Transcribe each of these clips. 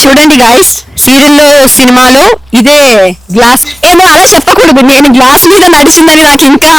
చూడండి గాయస్ సీరియల్లో సినిమాలో ఇదే గ్లాస్ ఏమో అలా చెప్పకూడదు నేను గ్లాస్ మీద నడిచిందని నాకు ఇంకా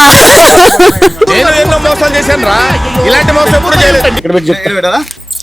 చేశాను రా ఇలాంటి మోసం ఎప్పుడు చేయలేదు. ఇక్కడ పెట్టి చెప్తా.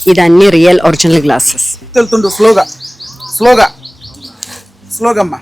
ఇదన్నీ రియల్ ఒరిజినల్ గ్లాసెస్ వెళ్తుండు స్లోగా స్లోగా స్లోగా అమ్మా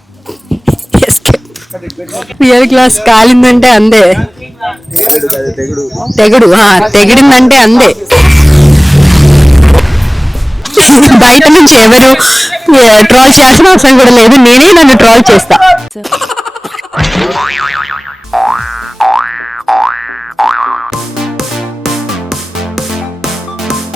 రియల్ గ్లాస్ కాలిందంటే అందే. తెగుడు ఆ, తెగిడిందంటే అందే. బయట నుంచి ఎవరు ట్రోల్ చేయాల్సిన అవసరం కూడా లేదు. నేనే నన్ను ట్రోల్ చేస్తా.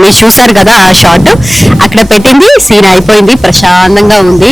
మీరు చూసారు కదా ఆ షార్ట్ అక్కడ పెట్టింది సీన్ అయిపోయింది ప్రశాంతంగా ఉంది.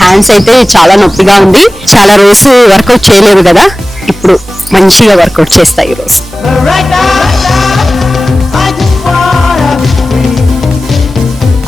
హ్యాండ్స్ అయితే చాలా నొప్పిగా ఉంది. చాలా రోజు వర్కౌట్ చేయలేదు కదా. ఇప్పుడు మంచిగా వర్కౌట్ చేస్తా ఈ రోజు Right now, I just wanna be free.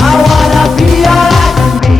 I wanna be all I can be.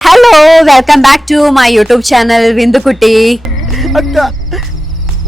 Hello welcome back to my YouTube channel విందుకుటి అక్క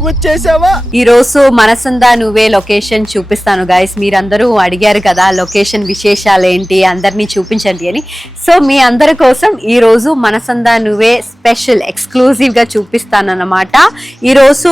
వచ్చేసావా? ఈ రోజు మనసందా నువ్వే లొకేషన్ చూపిస్తాను గాయస్ మీరందరూ అడిగారు కదా లొకేషన్ విశేషాలు ఏంటి అందరినీ చూపించండి అని. సో మీ అందరి కోసం ఈ రోజు మనసందా నువ్వే స్పెషల్ ఎక్స్క్లూజివ్గా చూపిస్తానన్నమాట. ఈ రోజు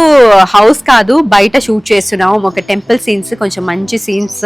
హౌస్ కాదు బయట షూట్ చేస్తున్నాము. ఒక టెంపుల్ సీన్స్ కొంచెం మంచి సీన్స్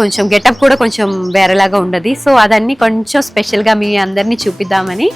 కొంచెం గెటప్ కూడా కొంచెం వేరేలాగా ఉండదు. సో అదన్నీ కొంచెం స్పెషల్గా మీ అందరినీ చూపిద్దామని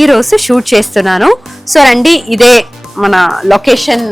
ఈ రోజు షూట్ చేస్తున్నాను. సో రండి ఇదే మన లొకేషన్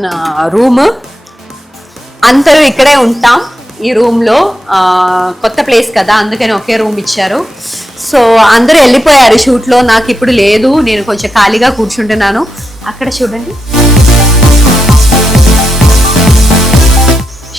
రూమ్ అందరూ ఇక్కడే ఉంటాం ఈ రూమ్లో ఆ, కొత్త ప్లేస్ కదా అందుకని ఒకే రూమ్ ఇచ్చారు. సో అందరూ వెళ్ళిపోయారు షూట్లో నాకు ఇప్పుడు లేదు నేను కొంచెం ఖాళీగా కూర్చుంటున్నాను. అక్కడ చూడండి.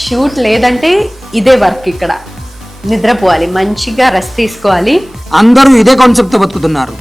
షూట్ లేదంటే ఇదే వర్క్ ఇక్కడ. నిద్రపోవాలి మంచిగా రెస్ట్ తీసుకోవాలి. అందరూ ఇదే కాన్సెప్ట్తో బతుకుతున్నారు.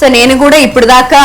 సో నేను కూడా ఇప్పుడు దాకా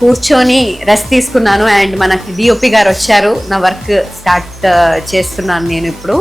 కూర్చొని రెస్ట్ తీసుకున్నాను అండ్ మనకి డిఓపి గారు వచ్చారు. నా వర్క్ స్టార్ట్ uh, చేస్తున్నాను నేను ఇప్పుడు.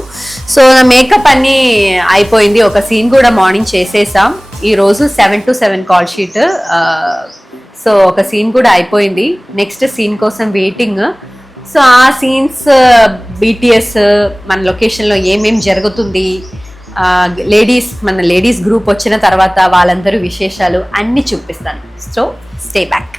సో నా మేకప్ అన్ని అయిపోయింది. ఒక సీన్ కూడా మార్నింగ్ చేసేసాం. ఈ రోజు seven to seven call sheet so ఒక సీన్ కూడా అయిపోయింది. నెక్స్ట్ సీన్ కోసం వెయిటింగ్ సో ఆ సీన్స్ బీటీఎస్ uh, మన లొకేషన్లో ఏమేం జరుగుతుంది లేడీస్ మన లేడీస్ గ్రూప్ వచ్చిన తర్వాత వాళ్ళందరూ విశేషాలు అన్నీ చూపిస్తాను. సో స్టే బ్యాక్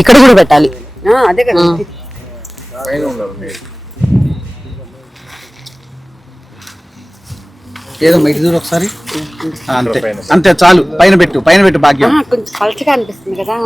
ఇక్కడ కూడా పెట్టాలి. అదే కదా. ఏదో ఇటు చూడు ఒకసారి. అంతే. అంతే. చాలు. పైన పెట్టు పైన పెట్టు భాగ్యం. కొంచెం పలచగా అనిపిస్తుంది కదా.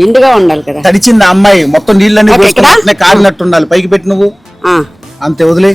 నిండుగా ఉండాలి కదా. తడిచింది ఆ అమ్మాయి మొత్తం నీళ్ళన్నీ ఇక్కడ? పోసుకుని కారినట్టు ఉండాలి. పైకి పెట్టి నువ్వు. ఆ, అంతే వదిలే.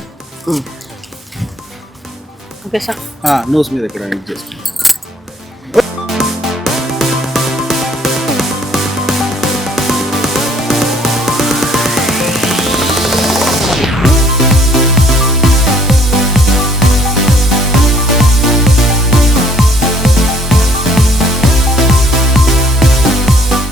నోస్ మీద ఇక్కడ ఇది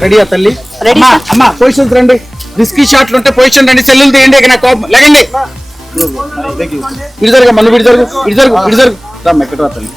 రెడీయా తల్లి? Ready, అమ్మా, పొజిషన్స్ రండి. రిస్కీ షాట్లు ఉంటే పొజిషన్ రండి. సెల్లులు తీయండి ఇక నా కోపం? లేకండి. ఇటు జరుగు మన ఇటు జరుగు ఇటు జరుగు ఇటు జరుగు. రామ్మ ఇక్కడ రా తల్లి.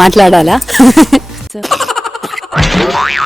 మాట్లాడాలా?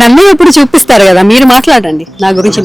నన్ను ఎప్పుడు చూపిస్తారు కదా మీరు మాట్లాడండి నా గురించి.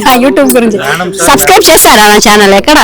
నా యూట్యూబ్ గురించి సబ్స్క్రైబ్ చేస్తారా నా ఛానల్ ఎక్కడ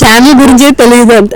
ఛానల్ గురించి తెలియదు అంత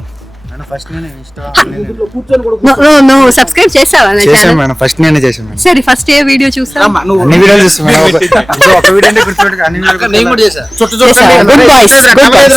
నువ్వు సబ్స్క్రైబ్ చేస్తావా నా చేశాను ఛానల్ మేడం ఫస్ట్ నేనే చేశాను మేడం సరే ఫస్ట్ ఏ వీడియో చూస్తావా రామ్మ, నువ్వు అన్ని వీడియోలు చూస్తాను మేడం ఒక- ఇప్పుడు ఒక వీడియో అంటే గుర్తుపెట్టుకో అన్ని వీడియోలు నేను కూడా చేశా చుట్టూ చేశావా? Good boys, good boys.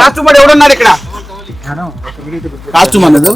Costume వాడు ఎవడున్నాడు ఇక్కడ కాస్ట్యూమ్ అన్నది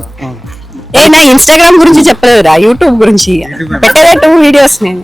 ఏ నా ఇన్స్టాగ్రామ్ గురించి చెప్పలేదురా యూట్యూబ్ గురించి. పెట్టేదే టూ వీడియోస్ నేను.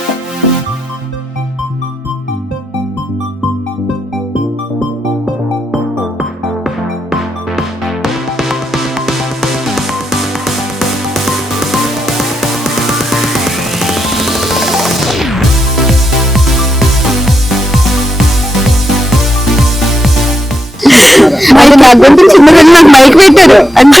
నా గొంతు చిన్నగా నాకు మైక్ పెట్టారు. అంటే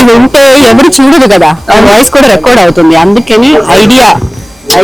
ఇది ఉంటే ఎవరు చూడదు కదా. ఆ వాయిస్ కూడా రికార్డ్ అవుతుంది. అందుకని ఐడియా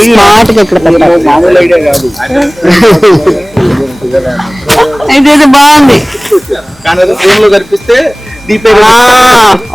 స్మార్ట్గా ఇక్కడ ఇదేదో బాగుంది.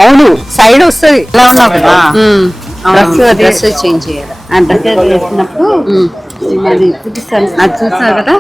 అవును. సైడ్ వస్తుంది. ఎలా ఉన్నావు కదా డ్రెస్ చేంజ్ చేయాలి. ఆ డ్రెస్ వేసినప్పుడు అది చూపిస్తాను అది చూస్తావు కదా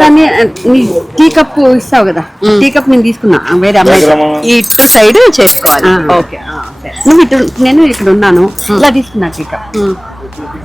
దాన్ని నీ టీ కప్ ఇస్తావు కదా టీ కప్ నేను తీసుకున్నా వేరే అమ్మాయి ఇటు సైడ్ చేసుకోవాలి ఓకే నువ్వు ఇటు నేను ఇక్కడ ఉన్నాను ఇలా తీసుకున్నా టీ కప్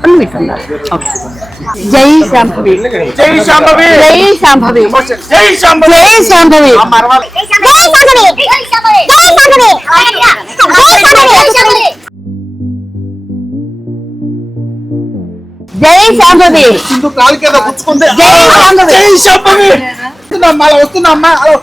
నువ్వు ఇటు ఉండాలి ఓకే జై శాంభవి జై శాంభవి జై శాంభవి జై శాంభవి జై శాంభవి మరవాలి జై శాంభవి సింధు కాలు కింద గుచ్చుకుంది జై శాంభవి. జై శాంభవి వస్తుందమ్మా అలా వస్తుందమ్మా అలా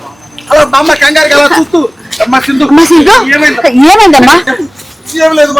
అలా మా అమ్మ కంగారు అలా చూస్తూ అమ్మ సింధు అమ్మ సింధు ఏమైంది? ఏమైందమ్మా? ఏం లేదు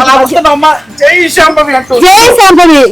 అలా వస్తుందమ్మా జై శాంభవి జై శాంభవి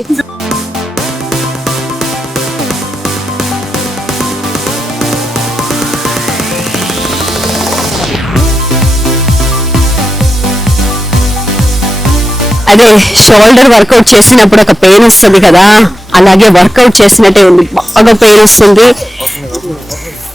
అదే షోల్డర్ వర్కౌట్ చేసినప్పుడు ఒక పెయిన్ వస్తుంది కదా అలాగే వర్కౌట్ చేసినట్టే ఉంది. బాగా పెయిన్ వస్తుంది.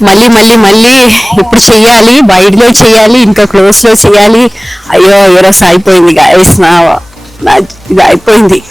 మళ్ళీ మళ్ళీ మళ్ళీ ఇప్పుడు చెయ్యాలి వైడ్లో చేయాలి ఇంకా క్లోజ్లో చేయాలి. అయ్యో ఈరోజు అయిపోయింది గాయస్ నా నా- ఇది అయిపోయింది.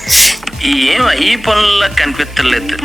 ఏం ఈ పనుల్లో కనిపించలేదు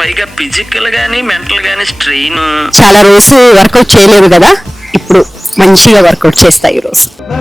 పైగా ఫిజికల్ గానీ మెంటల్ గానీ స్ట్రెయిన్ చాలా రోజు వర్కౌట్ చేయలేదు కదా ఇప్పుడు మంచిగా వర్కౌట్ చేస్తా ఈరోజు.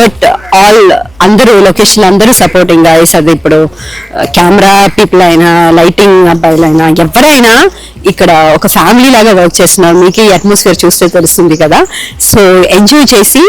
బట్ ఆల్ అందరూ లొకేషన్ అందరూ సపోర్టింగ్ గాయస్ అది ఇప్పుడు కెమెరా పీపుల్ అయినా లైటింగ్ అబ్బాయిలైనా ఎవరైనా ఇక్కడ ఒక ఫ్యామిలీ లాగా వర్క్ చేస్తున్నారు. మీకు ఈ అట్మాస్ఫియర్ చూస్తే తెలుస్తుంది కదా. సో ఎంజాయ్ చేసి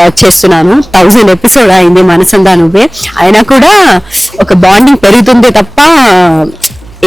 వర్క్ చేస్తున్నాను. థౌజండ్ ఎపిసోడ్ అయింది మనసందా నువ్వే. అయినా కూడా ఒక బాండింగ్ పెరుగుతుంది తప్ప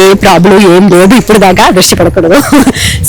ఏ ప్రాబ్లం ఏం లేదు. ఇప్పుడు దాకా దృష్టి పడకూడదు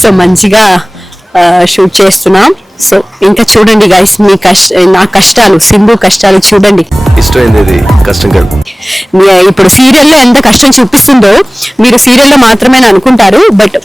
సో మంచిగా షూట్ చేస్తున్నాం. సో ఇంకా చూడండి గైస్ మీ కష్ట నా కష్టాలు సింధు కష్టాలు చూడండి. ఇష్టమైంది ఇది కష్టం కాదు. మీ- ఇప్పుడు సీరియల్లో ఎంత కష్టం చూపిస్తుందో మీరు సీరియల్లో మాత్రమే అనుకుంటారు బట్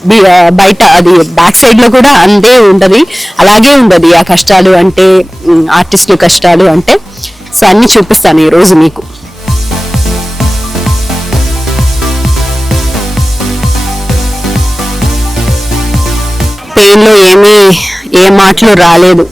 బయట అది బ్యాక్ సైడ్లో కూడా అంతే ఉంటది అలాగే ఉండదు ఆ కష్టాలు అంటే ఆర్టిస్టులు కష్టాలు అంటే. సో అన్ని చూపిస్తాను ఈ రోజు మీకు. పెయిన్లో ఏమీ ఏ మాటలు రాలేదు.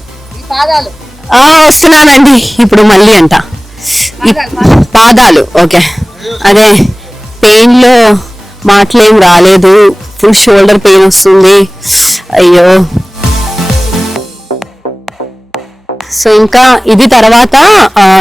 వస్తున్నానండి. ఇప్పుడు మళ్ళీ అంట. పాదాలు ఓకే. అదే పెయిన్లో మాటలేం రాలేదు. ఫుల్ షోల్డర్ పెయిన్ వస్తుంది. అయ్యో. సో ఇంకా ఇది తర్వాత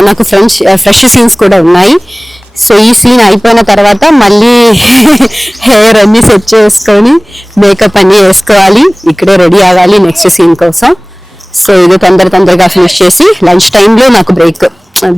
నాకు ఫ్రెండ్స్ ఫ్రెష్ సీన్స్ కూడా ఉన్నాయి. సో ఈ సీన్ అయిపోయిన తర్వాత మళ్ళీ హెయిర్ అన్ని సెట్ చేసుకొని మేకప్ అన్ని వేసుకోవాలి. ఇక్కడే రెడీ అవ్వాలి నెక్స్ట్ సీన్ కోసం. సో ఇది తొందర తొందరగా ఫినిష్ చేసి లంచ్ టైంలో నాకు బ్రేక్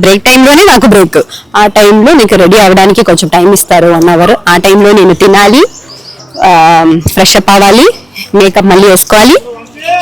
బ్రేక్ టైంలోనే నాకు బ్రేక్ ఆ టైంలో నీకు రెడీ అవ్వడానికి కొంచెం టైం ఇస్తారు వన్ అవర్ ఆ టైంలో నేను తినాలి ఫ్రెష్ అప్ అవ్వాలి మేకప్ మళ్ళీ వేసుకోవాలి.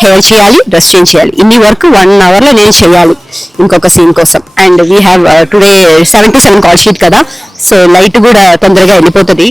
హెయిర్ చేయాలి డ్రెస్ చేంజ్ చేయాలి? ఇన్ని వర్క్ వన్ అవర్లో నేను చేయాలి ఇంకొక సీన్ కోసం. And we have today seven to seven call sheet కదా. సో లైట్ కూడా తొందరగా వెళ్ళిపోతుంది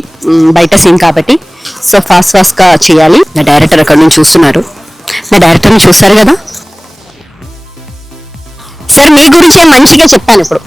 బయట సీన్ కాబట్టి. సో ఫాస్ట్ ఫాస్ట్గా చేయాలి. నా డైరెక్టర్ అక్కడ నుంచి చూస్తున్నారు. నా డైరెక్టర్ని చూస్తారు కదా? సార్ మీ గురించే మంచిగా చెప్పాను ఇప్పుడు.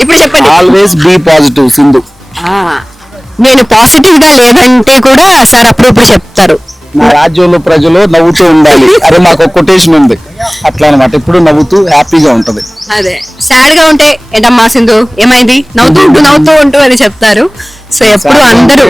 ఇప్పుడు చెప్పండి. Always be positive Sindhu. నేను పాజిటివ్గా లేదంటే కూడా సార్ అప్పుడప్పుడు చెప్తారు. నా రాజ్యంలో ప్రజలు నవ్వుతూ ఉండాలి. అరే మాకు ఒక కొటేషన్ ఉంది. అట్లా అనమాట ఎప్పుడు నవ్వుతూ హ్యాపీగా ఉంటది. అదే. సాడ్గా ఉంటే ఏంటమ్మా సింధు ఏమైంది? నవ్వుతూ ఉంటూ నవ్వుతూ ఉంటూ అని చెప్తారు. సో ఎప్పుడు అందరూ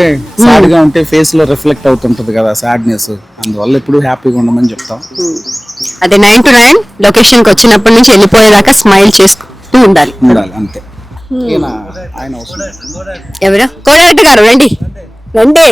సాడ్గా ఉంటే ఫేస్లో రిఫ్లెక్ట్ అవుతుంటది కదా సాడ్నెస్ అందువల్ల ఎప్పుడు హ్యాపీగా ఉండమని చెప్తాం. అదే నైన్ టు నైన్ లొకేషన్కి వచ్చినప్పటి నుంచి వెళ్ళిపోయేదాకా స్మైల్ చేస్తూ ఉండాలి. ఉండాలి అంతే. ఈయన ఆయన అవసరం. ఎవరు? కోడరెడ్డి గారు రండి. రండి.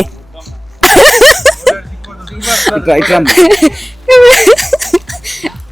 ఇట్లా ఇట్లా అమ్మ.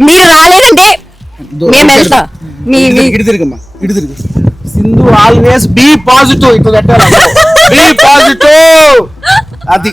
మీరు రాలేదంటే మేము వెళ్తా. మీ ఇటు మీ- తిరిగి, ఇటు తిరిగమ్మా ఇటు తిరిగి. సింధు ఆల్వేస్ బీ పాజిటివ్ ఇట్లా పెట్టాలి బీ పాజిటివ్ అది.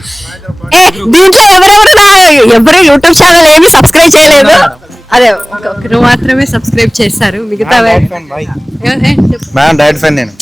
ఏ దీంట్లో ఎవరెవరు నా ఎవరు యూట్యూబ్ ఛానల్ ఏమి సబ్స్క్రైబ్ చేయలేదు? అదే ఒక- ఒకరు మాత్రమే సబ్స్క్రైబ్ చేశారు మిగతా మేడం డైరెక్ట్ ఫ్రెండ్ నేను.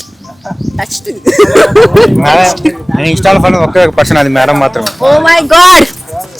మేడం, నేను ఇన్స్టాల్ ఫాలో ఒకే ఒక పర్సన్ అది మేడం మాత్రం ఓ మై గాడ్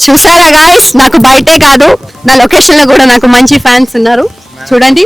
చూసారా గాయస్ నాకు బయటే కాదు. నా లొకేషన్లో కూడా నాకు మంచి ఫ్యాన్స్ ఉన్నారు. చూడండి.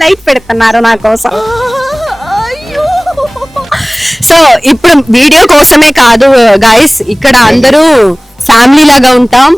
లైట్ పెడుతున్నారు నా కోసం. సో ఇప్పుడు వీడియో కోసమే కాదు గాయస్ ఇక్కడ అందరూ ఫ్యామిలీ లాగా ఉంటాం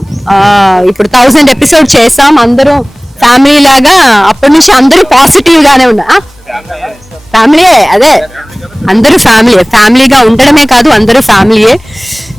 ఇప్పుడు థౌసండ్ ఎపిసోడ్ చేసాం. అందరూ ఫ్యామిలీ లాగా అప్పటి నుంచి అందరూ పాజిటివ్ గానే ఉన్నా ఫ్యామిలీ అదే. అందరూ ఫ్యామిలీ ఫ్యామిలీగా ఉండడమే కాదు అందరూ ఫ్యామిలీయే.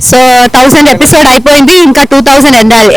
సో థౌసండ్ ఎపిసోడ్ అయిపోయింది ఇంకా టూ థౌసండ్ ఎండాలి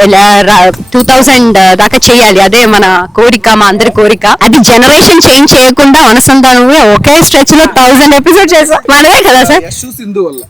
టూ థౌసండ్ దాకా చేయాలి. అదే మన కోరిక మా అందరి కోరిక. అది జనరేషన్ చేంజ్ చేయకుండా అనుసంధానం ఒకే స్ట్రెచ్లో థౌసండ్ ఎపిసోడ్ చేసాం. మనమే కదా సార్? సింధు వల్ల.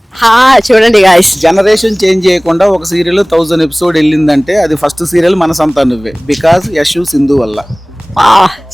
చూడండి గాయస్ జనరేషన్ చేంజ్ చేయకుండా ఒక సీరియల్ థౌజండ్ ఎపిసోడ్ వెళ్ళిందంటే అది ఫస్ట్ సీరియల్ మన సంతా నువ్వే. బికాస్ యశ్ సింధు వల్ల.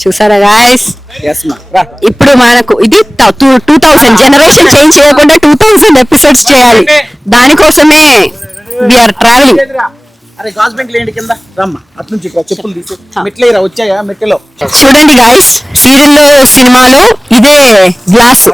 చూసారా గాయస్ ఇప్పుడు మనకు ఇది టూ థౌసండ్ జనరేషన్ చేంజ్ చేయకుండా టూ థౌసండ్ ఎపిసోడ్స్ చేయాలి. దానికోసమే విఆర్ ట్రావెలింగ్ అరే గాజ్ బ్యాంక్ లేండి కింద? రమ్మా అటు నుంచి ఇక్కడ చెప్పులు తీసి. మెట్లేరా వచ్చాయా? మెట్టలో చూడండి గాయస్ సీరియల్లో సినిమాలో ఇదే గ్లాస్.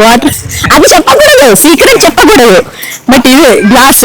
వాటర్ అది చెప్పకూడదు సీక్రెట్ చెప్పకూడదు. బట్ ఇదే గ్లాస్.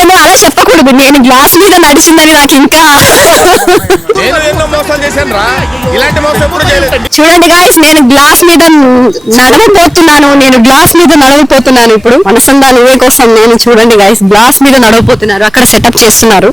ఏమో అలా చెప్పకూడదు. నేను గ్లాస్ మీద నడిచిందని నాకు ఇంకా నేను ఎన్నో మోసాలు చేశాను రా. ఇలాంటి మోసం ఎప్పుడు చేయలేదు. చూడండి గాయస్ నేను గ్లాస్ మీద నడవబోతున్నాను. నేను గ్లాస్ మీద నడవబోతున్నాను ఇప్పుడు. మనసందాని ఇవే కోసం నేను చూడండి గాయస్ గ్లాస్ మీద నడవబోతున్నారు. అక్కడ సెటప్ చేస్తున్నారు.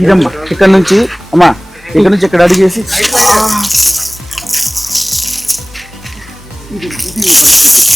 ఇదమ్మా ఇక్కడ నుంచి అమ్మా ఇక్కడ నుంచి ఇక్కడ అడిగేసి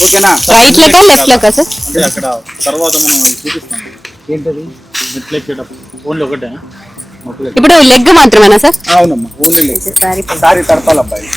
ఓకేనా? రైట్ లెక్క లెఫ్ట్ లెక్క సార్? అక్కడ తర్వాత మనం చూపిస్తాం. ఏంటది? మెట్లు ఎక్కేటప్పుడు ఓన్లీ ఒకటే ఇప్పుడు లెగ్ మాత్రమేనా సార్? అవునమ్మా ఓన్లీ సారీ తడపాలి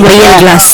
రియల్ గ్లాస్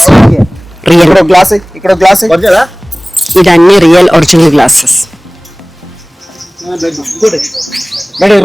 రియల్ ఇక్కడ గ్లాస్ ఇక్కడ గ్లాస్ ఇదన్నీ రియల్ ఒరిజినల్ గ్లాసెస్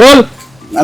రోల్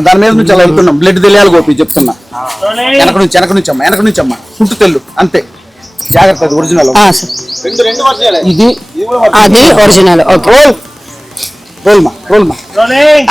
దాని మీద నుంచి అలా వెళ్తున్నాం. బ్లడ్ తెలియాలి గోపి చెప్తున్నా. వెనక నుంచి వెనక నుంచి అమ్మా వెనక నుంచి అమ్మా. కుంటు తెల్లు అంతే. జాగ్రత్త అది ఒరిజినల్ ఇది అది ఒరిజినల్ ఓకే రోల్. రోల్ మా రోల్ మా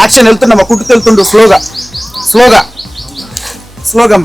యాక్షన్ వెళ్తున్నామా కుంటు తెలుతుండు స్లోగా స్లోగా స్లోగా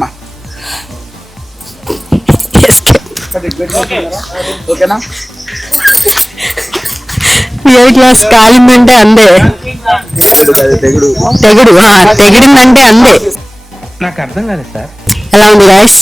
ఓకేనా? రియల్ గ్లాస్ కాలిందంటే అందే. తెగుడు. తెగిడిందంటే అందే. నాకు అర్థం కాలేదు సార్. ఎలా ఉంది గాయస్?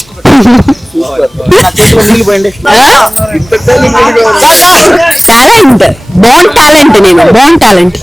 టాలెంట్ బాన్ టాలెంట్ నేను born talent.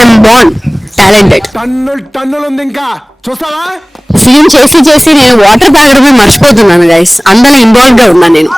I'm born talented. టన్నులు టన్నులు ఉంది ఇంకా. చూస్తావా? సీన్ చేసి చేసి నేను వాటర్ తాగడమే మర్చిపోతున్నాను గైస్ అందులో ఇన్వాల్వ్గా ఉన్నా నేను.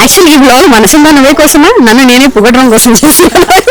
యాక్చువల్లీ ఈ బ్లాగ్ మనసుందా నువ్వే కోసమా? నన్ను నేనే పొగడడం కోసం చేస్తున్నాను.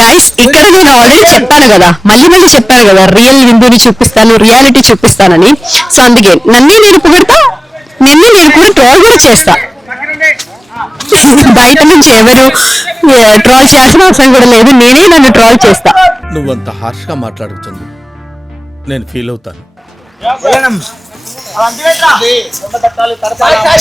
గైస్ ఇక్కడ నేను ఆల్రెడీ చెప్పాను కదా. మళ్ళీ మళ్ళీ చెప్పాను కదా. రియల్ విందుని చూపిస్తాను రియాలిటీ చూపిస్తానని. సో అందుకే నన్నే నేను పొగడతా నిన్నే నేను కూడా ట్రోల్ కూడా చేస్తా. బయట నుంచి ఎవరు ట్రోల్ చేయాల్సిన అవసరం కూడా లేదు. నేనే నన్ను ట్రోల్ చేస్తా. నువ్వంత హార్ష్గా మాట్లాడుతుంది నేను ఫీల్ అవుతాను.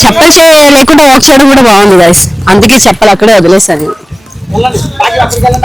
చెప్పలు లేకుండా వాక్ చేయడం కూడా బాగుంది గైస్ అందుకే చెప్పలు అక్కడే వదిలేసాను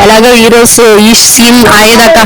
ఎలాగో ఈ రోజు ఈ సీన్ అయ్యేదాకా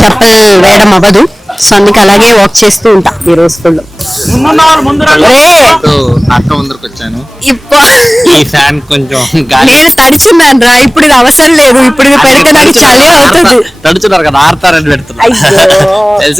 చెప్పలు వేయడం అవ్వదు. సో అందుకే అలాగే వాక్ చేస్తూ ఉంటా ఈ రోజు ఫుల్ నేను తడిచున్నాను రా ఇప్పుడు ఇది అవసరం లేదు ఇప్పుడు ఇది పెడితే నాకు చలి అవుతుంది. తడుచున్నారు కదా ఆడతారని పెడుతున్నారు.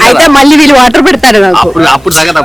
అయితే మళ్ళీ వీళ్ళు వాటర్ పెడతారు నాకు.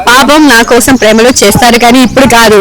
పాపం నా కోసం ప్రేమలో చేస్తారు కానీ ఇప్పుడు కాదు.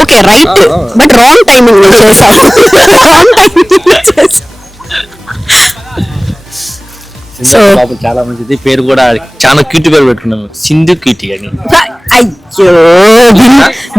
Okay right. But wrong timing చేశాను. రాంగ్ టైమింగ్ సో పాపం చాలా మంచిది. పేరు కూడా చాలా క్యూట్ పేరు పెట్టుకున్నాను. సింధు క్యూటీ అని. అయ్యో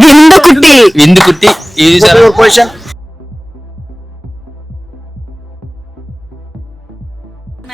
విందు కుట్టి. విందు కుట్టి ఇది క్వశ్చన్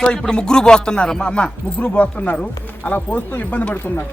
సో ఇప్పుడు ముగ్గురు పోస్తున్నారు అమ్మా. అమ్మ ముగ్గురు పోస్తున్నారు. అలా పోస్తూ ఇబ్బంది పడుతున్నారు.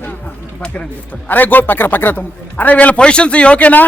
పక్కన చెప్తాను. అరే గో పక్కన పక్కన. అరే వీళ్ళ పొజిషన్స్ ఓకేనా?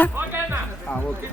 ఆ, ఓకే.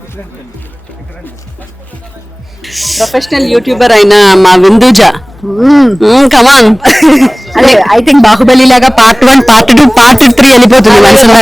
ప్రొఫెషనల్ యూట్యూబర్ అయిన మా విందూజ. కమాన్ అదే ఐ థింక్ బాహుబలి లాగా part one part two part three వెళ్ళిపోతుంది మనసులో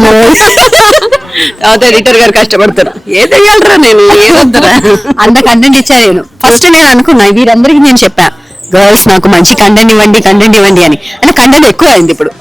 తర్వాత ఎడిటర్ గారు కష్టపడతారు. ఏది వేయాలరా నేను? ఏదొద్దురా అంత కంటెంట్ ఇచ్చా నేను ఫస్ట్ నేను అనుకున్నా వీరందరికీ నేను చెప్పా గర్ల్స్ నాకు మంచి కంటెంట్ ఇవ్వండి కంటెంట్ ఇవ్వండి అని. అంటే కంటెంట్ ఎక్కువ అయింది ఇప్పుడు.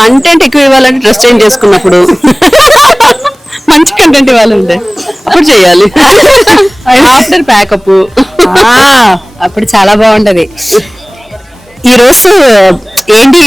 కంటెంట్ ఎక్కువ ఇవ్వాలంటే డ్రెస్ చేంజ్ చేసుకున్నప్పుడు. మంచి కంటెంట్ ఇవ్వాలంటే. అప్పుడు చేయాలి ఆఫ్టర్ ప్యాకప్ అప్పుడు చాలా బాగుంటది. ఈ రోజు ఏంటి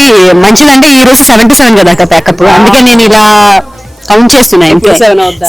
మంచిదంటే ఈ రోజు సెవెన్ టు సెవెన్ కదా ప్యాకప్ అందుకే నేను ఇలా కౌంట్ చేస్తున్నా?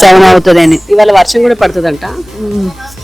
సెవెన్ అవుతుంది అని ఇవాళ వర్షం కూడా పడుతుందంట.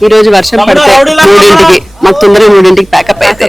ఈ రోజు వర్షం పడితే మూడింటికి మాకు తొందరగా మూడింటికి ప్యాకప్ అయితే.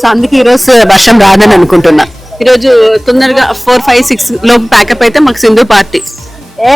సో అందుకే ఈ రోజు వర్షం రాదని అనుకుంటున్నా. ఈ రోజు తొందరగా ఫోర్ ఫైవ్ సిక్స్ లోపు ప్యాకప్ అయితే మాకు సింధు పార్టీ. ఏ!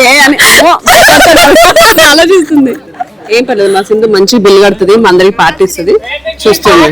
ఏ! అని. ఆలోచిస్తుంది. ఏం పర్లేదు మా సింధు మంచి బిల్ కడుతుంది మా అందరికి పార్టీ ఇస్తుంది చూస్తుంది.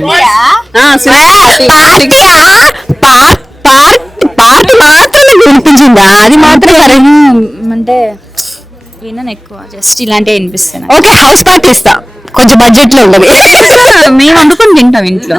పార్ట్ మాత్రమే వినిపించిందా? అది మాత్రం అంటే వినను ఎక్కువ జస్ట్ ఇలాంటివి వినిపిస్తాను ఓకే హౌస్ పార్టీ ఇస్తా. కొంచెం బడ్జెట్లో ఉండదు మేము వండుకొని తింటాం ఇంట్లో.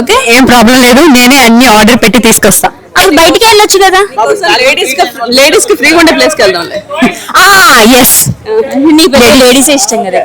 ఓకే ఏం ప్రాబ్లం లేదు నేనే అన్ని ఆర్డర్ పెట్టి తీసుకొస్తా. అప్పుడు బయటికి వెళ్ళొచ్చు కదా. లేడీస్కి లేడీస్కి ఫ్రీగా ఉండే ప్లేస్కి వెళ్దాంలే. ఆ ఎస్ లేడీస్ ఇష్టం కదా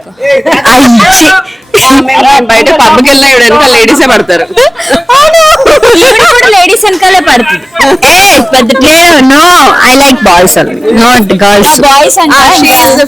బయట పబ్కి వెళ్ళినా వెనక లేడీసే పడతారు. లేడీస్ వెనకాలే పడుతుంది. No I like boys not girls boys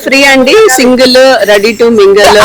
free అండి. Single ready to mingle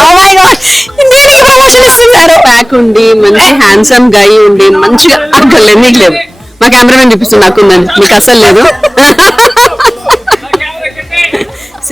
pack ఉండి మంచి హ్యాండ్సమ్ గై ఉండి మంచిగా. అక్కడ లేవు. మా కెమెరామెన్ చూపిస్తుంది నాకు మీకు అసలు లేదు.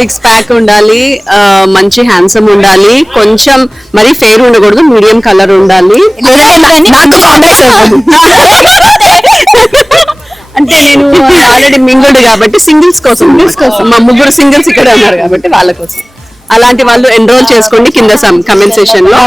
సిక్స్ ప్యాక్ ఉండాలి మంచి హ్యాండ్సమ్ ఉండాలి కొంచెం మరి ఫెయిర్ ఉండకూడదు మీడియం కలర్ ఉండాలి. నాకు అంటే నేను ఆల్రెడీ మింగుడు కాబట్టి సింగిల్స్ కోసం సింగిల్స్ కోసం. మా ముగ్గురు సింగిల్స్ ఇక్కడ ఉన్నారు కాబట్టి వాళ్ళ కోసం. అలాంటి వాళ్ళు ఎన్రోల్ చేసుకోండి కింద కమెంట్ సెషన్లో.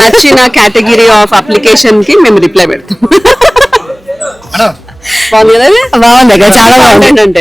నచ్చిన కేటగిరీ ఆఫ్ అప్లికేషన్కి మేము రిప్లై పెడతాం. బాగుంది చాలా బాగుంది. Content.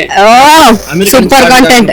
అంటే super content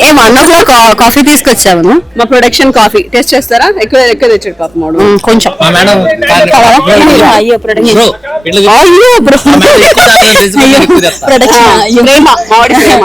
A one o'clock coffee తీసుకొచ్చాము మా ప్రొడక్షన్ కాఫీ టెస్ట్ చేస్తారా? ఎక్కువ ఎక్కువ తెచ్చాడు కాఫీ మూడు. మ్మ్, కొంచెం. మేడం అయ్యో ప్రొడక్షన్ అయ్యో బ్రో ప్రొడక్షన్ ప్రేమ. మామిడి ప్రేమ.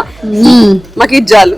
మాకు ఇది చాలు.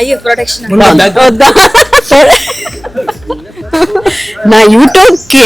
అయ్యో ప్రొడక్షన్ నా యూట్యూబ్కి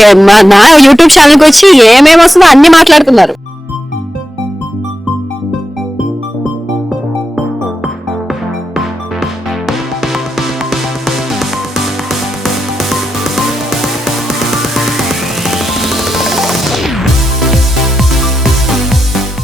నా యూట్యూబ్ ఛానల్కి వచ్చి ఏమేమి వస్తుందో అన్ని మాట్లాడుతున్నారు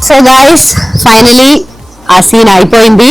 సో గాయస్ ఫైనలీ ఆ సీన్ అయిపోయింది.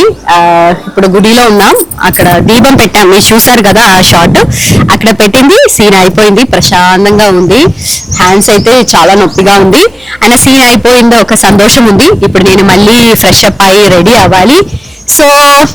ఇప్పుడు గుడిలో ఉన్నాం. అక్కడ దీపం పెట్టాం. మీరు చూసారు కదా ఆ షాట్ అక్కడ పెట్టింది. సీన్ అయిపోయింది. ప్రశాంతంగా ఉంది. హ్యాండ్స్ అయితే చాలా నొప్పిగా ఉంది. అయినా సీన్ అయిపోయిందో ఒక సంతోషం ఉంది. ఇప్పుడు నేను మళ్ళీ ఫ్రెష్ అప్ అయ్యి రెడీ అవ్వాలి. సో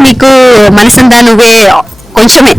మీకు మనసందా నువ్వే కొంచెమే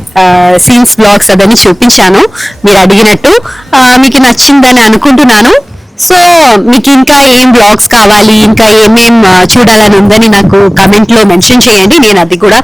సీన్స్ బ్లాగ్స్ అదని చూపించాను. మీరు అడిగినట్టు మీకు నచ్చిందని అనుకుంటున్నాను. సో మీకు ఇంకా ఏం బ్లాగ్స్ కావాలి ఇంకా ఏమేం చూడాలని ఉందని నాకు కమెంట్లో మెన్షన్ చేయండి. నేను అది కూడా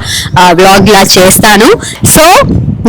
బ్లాగ్ లా చేస్తాను. సో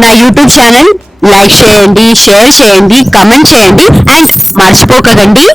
నా యూట్యూబ్ ఛానల్ లైక్ చేయండి షేర్ చేయండి కమెంట్ చేయండి అండ్ మర్చిపోకండి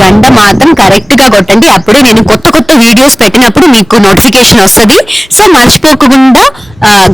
గంట మాత్రం కరెక్ట్గా కొట్టండి. అప్పుడే నేను కొత్త కొత్త వీడియోస్ పెట్టినప్పుడు మీకు నోటిఫికేషన్ వస్తుంది. సో మర్చిపోకుండా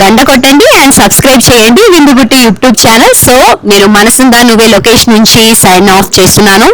గంట కొట్టండి అండ్ సబ్స్క్రైబ్ చేయండి. విందుగుట్టి యూట్యూబ్ ఛానల్ సో నేను మనసుందా నువ్వే లొకేషన్ నుంచి సైన్ ఆఫ్ చేస్తున్నాను.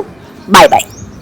Bye bye.